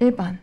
1번.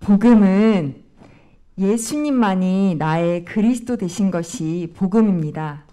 복음은 예수님만이 나의 그리스도 되신 것이 복음입니다.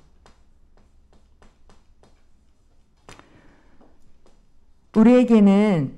우리에게는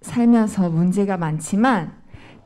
살면서 문제가 많지만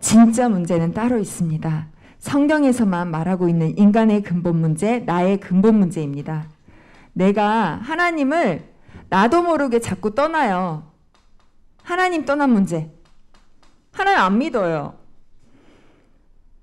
진짜 문제는 따로 있습니다. 성경에서만 말하고 있는 인간의 근본 문제, 나의 근본 문제입니다. 내가 하나님을 나도 모르게 자꾸 떠나요. 하나님 떠난 문제. 하나님 안 믿어요.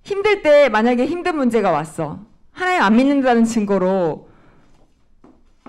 힘들 때 만약에 힘든 문제가 왔어. 하나님 안 믿는다는 증거로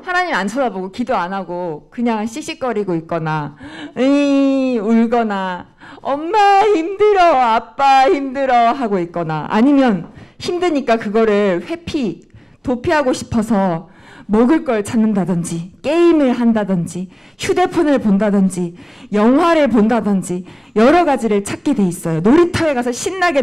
하나님 안 쳐다보고 기도 안 하고 그냥 씩씩거리고 있거나 으이 울거나 엄마 힘들어 아빠 힘들어 하고 있거나 아니면 힘드니까 그거를 회피 도피하고 싶어서 먹을 걸 찾는다든지 게임을 한다든지 휴대폰을 본다든지 영화를 본다든지 여러 가지를 찾게 돼 있어요. 놀이터에 가서 신나게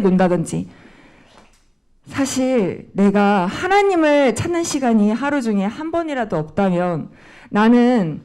논다든지 사실 내가 하나님을 찾는 시간이 하루 중에 한 번이라도 없다면 나는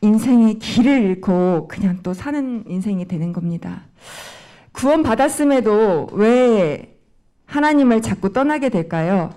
인생의 길을 잃고 그냥 또 사는 인생이 되는 겁니다. 구원 받았음에도 왜 하나님을 자꾸 떠나게 될까요?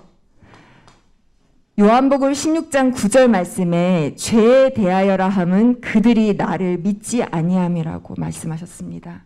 요한복음 16장 9절 말씀에 죄에 대하여라 함은 그들이 나를 믿지 아니함이라고 말씀하셨습니다.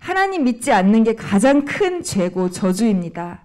하나님 믿지 않는 게 가장 큰 죄고 저주입니다.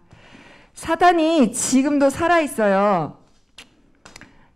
사단이 지금도 살아 있어요.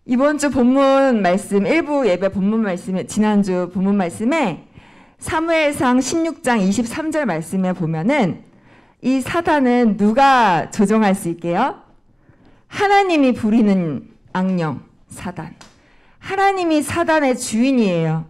이번 주 본문 말씀, 일부 예배 본문 말씀에, 지난주 본문 말씀에 사무엘상 16장 23절 말씀에 보면은 이 사단은 누가 조종할 수 있게요? 하나님이 부리는 악령, 사단. 하나님이 사단의 주인이에요.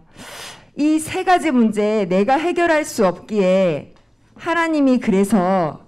이 세 가지 문제 내가 해결할 수 없기에 하나님이 그래서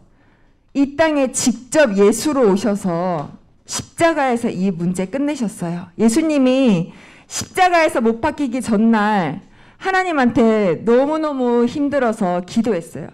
이 땅에 직접 예수로 오셔서 십자가에서 이 문제 끝내셨어요. 예수님이 십자가에서 못 박히기 전날 하나님한테 너무너무 힘들어서 기도했어요.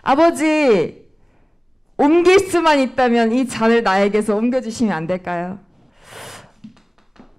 아버지, 옮길 수만 있다면 이 잔을 나에게서 옮겨주시면 안 될까요?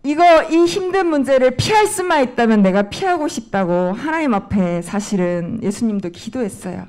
이거, 이 힘든 문제를 피할 수만 있다면 내가 피하고 싶다고 하나님 앞에 사실은 예수님도 기도했어요.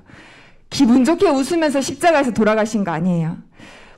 기분 좋게 웃으면서 십자가에서 돌아가신 거 아니에요.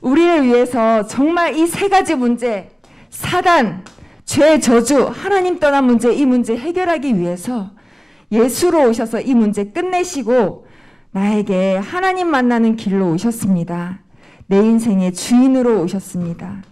우리를 위해서 정말 이 세 가지 문제, 사단, 죄, 저주, 하나님 떠난 문제, 이 문제 해결하기 위해서 예수로 오셔서 이 문제 끝내시고 나에게 하나님 만나는 길로 오셨습니다. 내 인생의 주인으로 오셨습니다.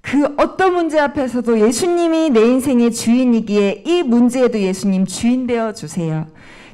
그 어떤 문제 앞에서도 예수님이 내 인생의 주인이기에 이 문제에도 예수님 주인 되어 주세요.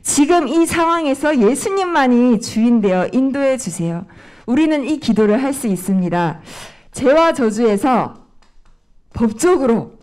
지금 이 상황에서 예수님만이 주인 되어 인도해 주세요. 우리는 이 기도를 할 수 있습니다. 죄와 저주에서 법적으로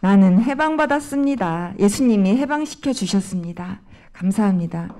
나는 해방받았습니다. 예수님이 해방시켜 주셨습니다. 감사합니다.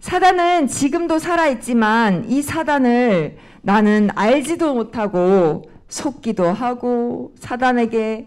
사단은 지금도 살아있지만 이 사단을 나는 알지도 못하고 속기도 하고 사단에게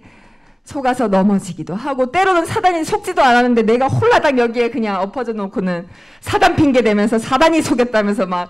속아서 넘어지기도 하고 때로는 사단이 속지도 않았는데 내가 홀라당 여기에 그냥 엎어져 놓고는 사단 핑계 대면서 사단이 속였다면서 막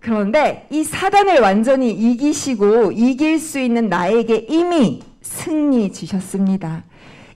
그런데 이 사단을 완전히 이기시고 이길 수 있는 나에게 이미 승리 주셨습니다.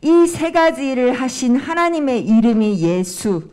이 세 가지를 하신 하나님의 이름이 예수.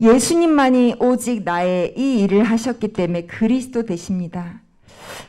예수님만이 오직 나의 이 일을 하셨기 때문에 그리스도 되십니다.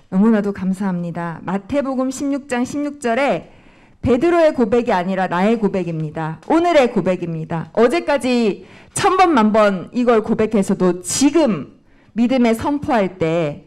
너무나도 감사합니다. 마태복음 16장 16절에 베드로의 고백이 아니라 나의 고백입니다. 오늘의 고백입니다. 어제까지 천 번 만 번 이걸 고백해서도 지금 믿음에 선포할 때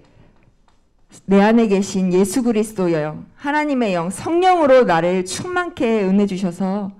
내 안에 계신 예수 그리스도의 영, 하나님의 영, 성령으로 나를 충만케 은혜 주셔서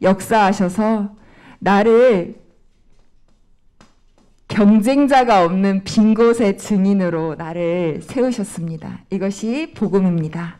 역사하셔서 나를 경쟁자가 없는 빈 곳의 증인으로 나를 세우셨습니다. 이것이 복음입니다.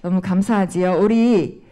너무 감사하지요. 우리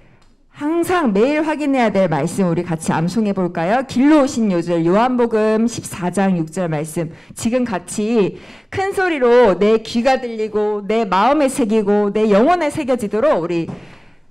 항상 매일 확인해야 될 말씀 우리 같이 암송해 볼까요? 길로 오신 요절 요한복음 14장 6절 말씀 지금 같이 큰 소리로 내 귀가 들리고 내 마음에 새기고 내 영혼에 새겨지도록 우리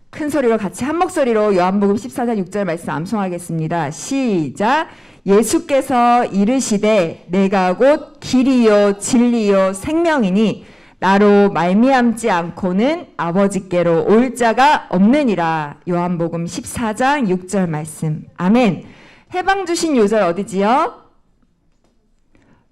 큰 소리로 같이 한 목소리로 요한복음 14장 6절 말씀 암송하겠습니다. 시작. 예수께서 이르시되 내가 곧 길이요 진리요 생명이니 나로 말미암지 않고는 아버지께로 올 자가 없느니라. 요한복음 14장 6절 말씀. 아멘. 해방 주신 요절 어디지요?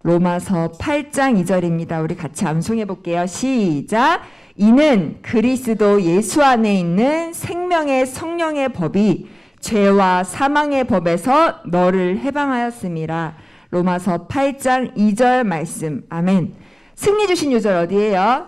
로마서 8장 2절입니다. 우리 같이 암송해 볼게요. 시작. 이는 그리스도 예수 안에 있는 생명의 성령의 법이 죄와 사망의 법에서 너를 해방하였음이라. 로마서 8장 2절 말씀. 아멘. 승리 주신 요절 어디예요?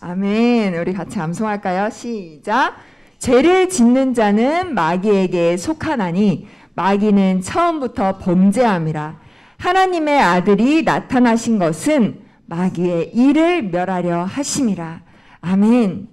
아멘. 우리 같이 암송할까요? 시작. 죄를 짓는 자는 마귀에게 속하나니 마귀는 처음부터 범죄함이라. 하나님의 아들이 나타나신 것은 마귀의 일을 멸하려 하심이라. 아멘.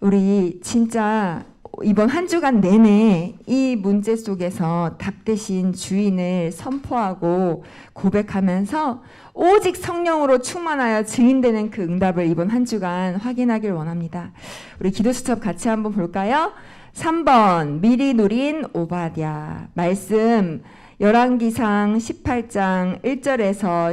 우리 진짜 이번 한 주간 내내 이 문제 속에서 답 대신 주인을 선포하고 고백하면서 오직 성령으로 충만하여 증인되는 그 응답을 이번 한 주간 확인하길 원합니다. 우리 기도 수첩 같이 한번 볼까요? 3번 미리 누린 오바댜 말씀 열왕기상 18장 1절에서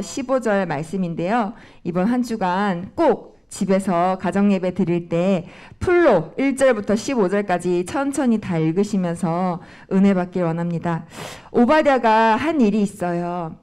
15절 말씀인데요. 이번 한 주간 꼭 집에서 가정 예배 드릴 때 풀로 1절부터 15절까지 천천히 다 읽으시면서 은혜 받길 원합니다. 오바댜가 한 일이 있어요.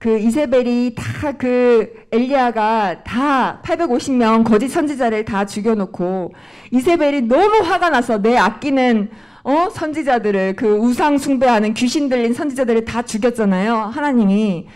그 이세벨이 다 그 엘리야가 다 850명 거짓 선지자를 다 죽여놓고 이세벨이 너무 화가 나서 내 아끼는 어 선지자들을 그 우상 숭배하는 귀신 들린 선지자들을 다 죽였잖아요 하나님이.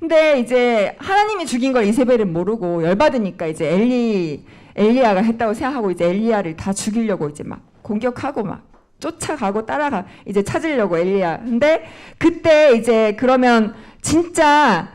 근데 이제 하나님이 죽인 걸 이세벨은 모르고 열받으니까 이제 엘리 엘리야가 했다고 생각하고 이제 엘리야를 다 죽이려고 이제 막 공격하고 막 쫓아가고 따라가 이제 찾으려고 엘리야 근데 그때 이제 그러면 진짜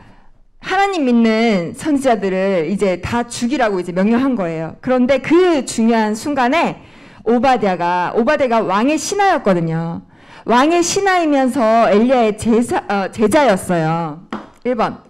하나님 믿는 선지자들을 이제 다 죽이라고 이제 명령한 거예요. 그런데 그 중요한 순간에 오바댜가 오바댜가 왕의 신하였거든요. 왕의 신하이면서 엘리야의 제사, 어, 제자였어요. 1번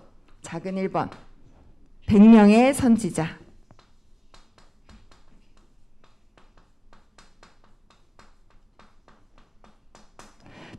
작은 1번 100명의 선지자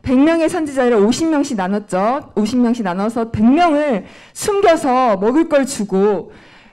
100명의 선지자를 50명씩 나눴죠. 50명씩 나눠서 100명을 숨겨서 먹을 걸 주고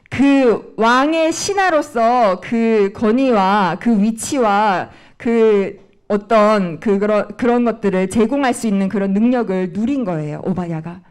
그 왕의 신하로서 그 권위와 그 위치와 그 어떤 그 그런 그런 것들을 제공할 수 있는 그런 능력을 누린 거예요. 오바야가.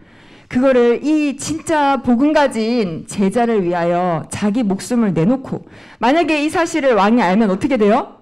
그거를 이 진짜 복음 가진 제자를 위하여 자기 목숨을 내놓고 만약에 이 사실을 왕이 알면 어떻게 돼요?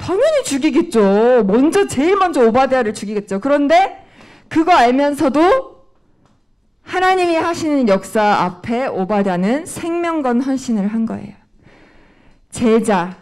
당연히 죽이겠죠. 먼저 제일 먼저 오바댜를 죽이겠죠. 그런데 그거 알면서도 하나님이 하시는 역사 앞에 오바댜는 생명건 헌신을 한 거예요. 제자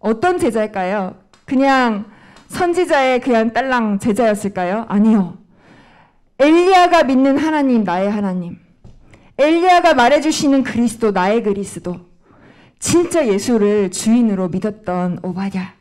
어떤 제자일까요? 그냥 선지자의 그냥 딸랑 제자였을까요? 아니요. 엘리야가 믿는 하나님 나의 하나님. 엘리야가 말해주시는 그리스도 나의 그리스도. 진짜 예수를 주인으로 믿었던 오바냐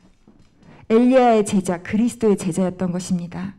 엘리야의 제자 그리스도의 제자였던 것입니다.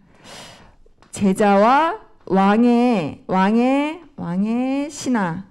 제자와 왕의 왕의 왕의 신하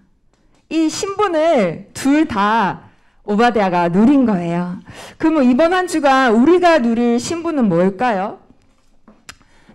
이 신분을 둘 다 오바댜가 누린 거예요. 그러면 이번 한 주간 우리가 누릴 신분은 뭘까요?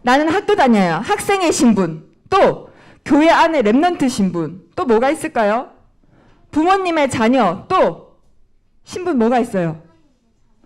나는 학교 다녀요. 학생의 신분. 또 교회 안에 랩런트 신분. 또 뭐가 있을까요? 부모님의 자녀. 또 신분 뭐가 있어요?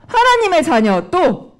하나님의 자녀. 또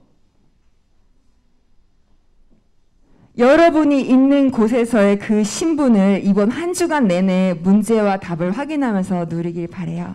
여러분이 있는 곳에서의 그 신분을 이번 한 주간 내내 문제와 답을 확인하면서 누리길 바래요.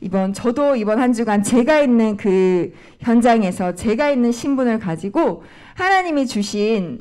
이번 저도 이번 한 주간 제가 있는 그 현장에서 제가 있는 신분을 가지고 하나님이 주신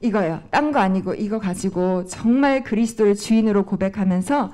이거요. 딴 거 아니고 이거 가지고 정말 그리스도를 주인으로 고백하면서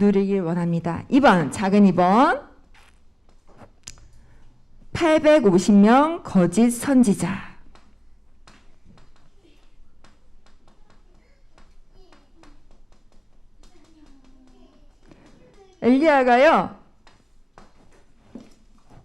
누리길 원합니다. 2번 작은 2번 850명 거짓 선지자 엘리야가요.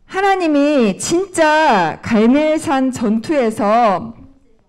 하나님이 진짜 갈멜산 전투에서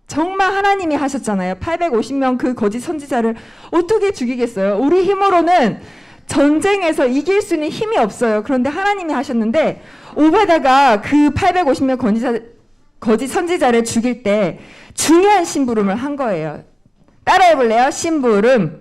정말 하나님이 하셨잖아요. 850명 그 거짓 선지자를 어떻게 죽이겠어요? 우리 힘으로는 전쟁에서 이길 수는 힘이 없어요. 그런데 하나님이 하셨는데 오바다가 그 850명 거짓, 거짓 선지자를 죽일 때 중요한 심부름을 한 거예요. 따라해 볼래요? 심부름.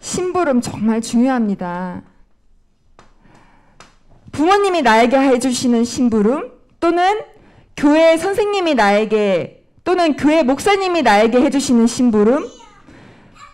심부름 정말 중요합니다. 부모님이 나에게 해주시는 심부름 또는 교회 선생님이 나에게 또는 교회 목사님이 나에게 해주시는 심부름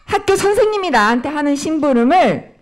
학교 선생님이 나한테 하는 심부름을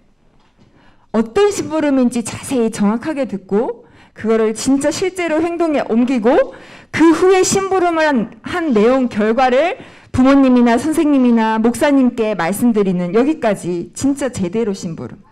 어떤 심부름인지 자세히 정확하게 듣고 그거를 진짜 실제로 행동에 옮기고 그 후에 심부름을 한, 한 내용 결과를 부모님이나 선생님이나 목사님께 말씀드리는 여기까지 진짜 제대로 심부름.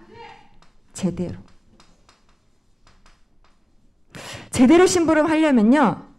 제대로. 제대로 심부름 하려면요.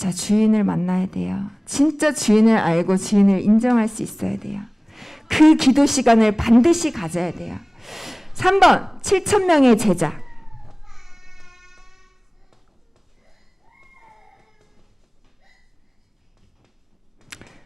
진짜 주인을 만나야 돼요. 진짜 주인을 알고 주인을 인정할 수 있어야 돼요. 그 기도 시간을 반드시 가져야 돼요. 3번 7천 명의 제자.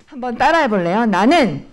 한번 따라해 볼래요? 나는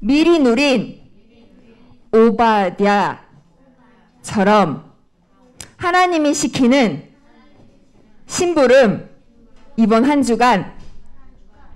미리 누린 오바댜처럼 하나님이 시키는 심부름 이번 한 주간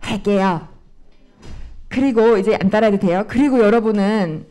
할게요. 그리고 이제 안 따라해도 돼요. 그리고 여러분은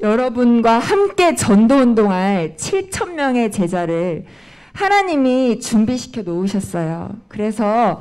여러분과 함께 전도 운동할 7천 명의 제자를 하나님이 준비시켜 놓으셨어요. 그래서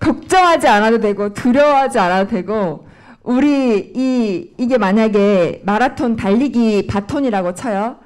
걱정하지 않아도 되고 두려워하지 않아도 되고 우리 이 이게 만약에 마라톤 달리기 바톤이라고 쳐요.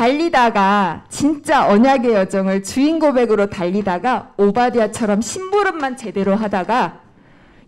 달리다가 진짜 언약의 여정을 주인 고백으로 달리다가 오바디아처럼 심부름만 제대로 하다가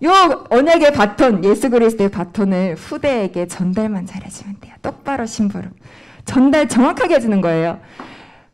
요 언약의 바톤 예수 그리스도의 바톤을 후대에게 전달만 잘해주면 돼요. 똑바로 심부름 전달 정확하게 해주는 거예요.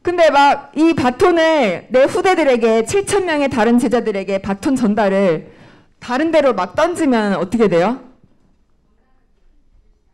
근데 막 이 바톤을 내 후대들에게 7천 명의 다른 제자들에게 바톤 전달을 다른 데로 막 던지면 어떻게 돼요?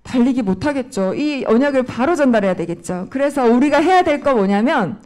달리기 못 하겠죠. 이 언약을 바로 전달해야 되겠죠. 그래서 우리가 해야 될 거 뭐냐면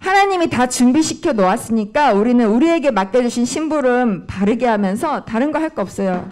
하나님이 다 준비시켜 놓았으니까 우리는 우리에게 맡겨주신 심부름 바르게 하면서 다른 거 할 거 없어요.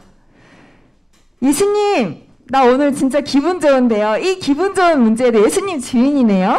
예수님, 나 오늘 진짜 기분 좋은데요. 이 기분 좋은 문제에도 예수님 주인이네요.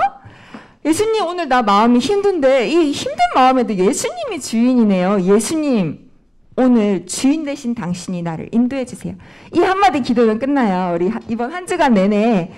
예수님 오늘 나 마음이 힘든데 이 힘든 마음에도 예수님이 주인이네요. 예수님 오늘 주인 되신 당신이 나를 인도해 주세요. 이 한마디 기도는 끝나요. 우리 이번 한 주간 내내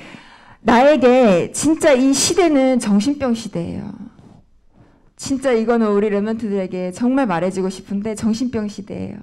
나에게 진짜 이 시대는 정신병 시대예요. 진짜 이거는 우리 레몬트들에게 정말 말해주고 싶은데 정신병 시대예요.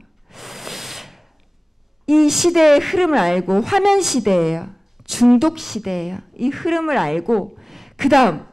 이 시대의 흐름을 알고 화면 시대예요. 중독 시대예요. 이 흐름을 알고 그 다음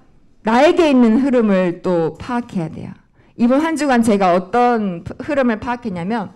나에게 있는 흐름을 또 파악해야 돼요. 이번 한 주간 제가 어떤 흐름을 파악했냐면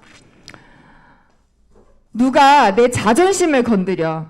누가 내 자존심을 건드려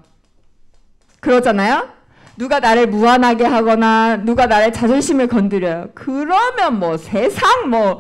그러잖아요. 누가 나를 무한하게 하거나 누가 나를 자존심을 건드려요. 그러면 뭐 세상 뭐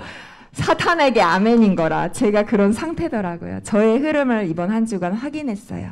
사탄에게 아멘인 거라 제가 그런 상태더라고요. 저의 흐름을 이번 한 주간 확인했어요.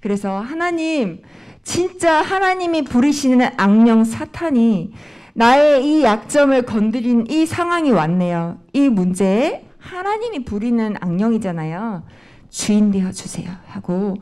그래서 하나님 진짜 하나님이 부리시는 악령 사탄이 나의 이 약점을 건드린 이 상황이 왔네요. 이 문제에 하나님이 부리는 악령이잖아요. 주인 되어 주세요 하고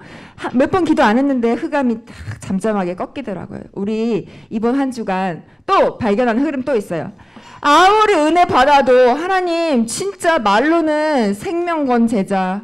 몇 번 기도 안 했는데 흑암이 딱 잠잠하게 꺾이더라고요. 우리 이번 한 주간 또 발견한 흐름 또 있어요. 아무리 은혜 받아도 하나님 진짜 말로는 생명건 제자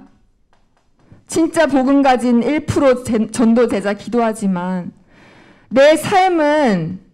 진짜 복음 가진 1% 전도 제자 기도하지만 내 삶은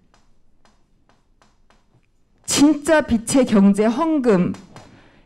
진짜 빛의 경제 헌금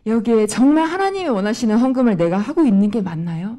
여기에 정말 하나님이 원하시는 헌금을 내가 하고 있는 게 맞나요?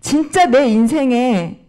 진짜 내 인생에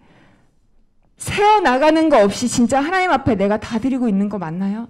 세어 나가는 거 없이 진짜 하나님 앞에 내가 다 드리고 있는 거 맞나요?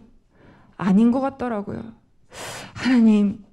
아닌 것 같더라고요. 하나님,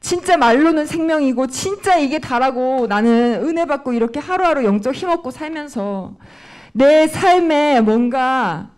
진짜 말로는 생명이고 진짜 이게 다라고 나는 은혜 받고 이렇게 하루하루 영적 힘없고 살면서 내 삶에 뭔가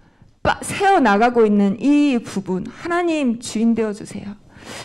세어 나가고 있는 이 부분 하나님 주인 되어 주세요.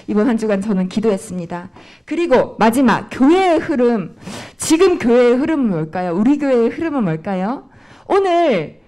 이번 한 주간 저는 기도했습니다. 그리고 마지막 교회의 흐름. 지금 교회의 흐름은 뭘까요? 우리 교회의 흐름은 뭘까요? 오늘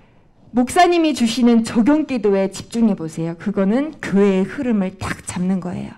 목사님이 주시는 적용 기도에 집중해 보세요. 그거는 교회의 흐름을 딱 잡는 거예요.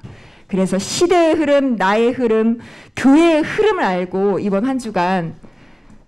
그래서 시대의 흐름, 나의 흐름, 교회의 흐름을 알고 이번 한 주간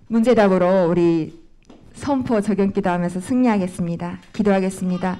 문제답으로 우리 선포 적용 기도하면서 승리하겠습니다. 기도하겠습니다.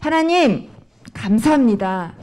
하나님, 감사합니다.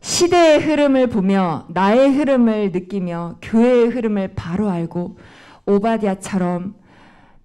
시대의 흐름을 보며 나의 흐름을 느끼며 교회의 흐름을 바로 알고 오바댜처럼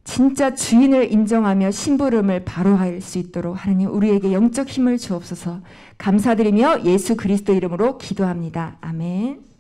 진짜 주인을 인정하며 심부름을 바로 할 수 있도록 하나님 우리에게 영적 힘을 주옵소서 감사드리며 예수 그리스도 이름으로 기도합니다. 아멘.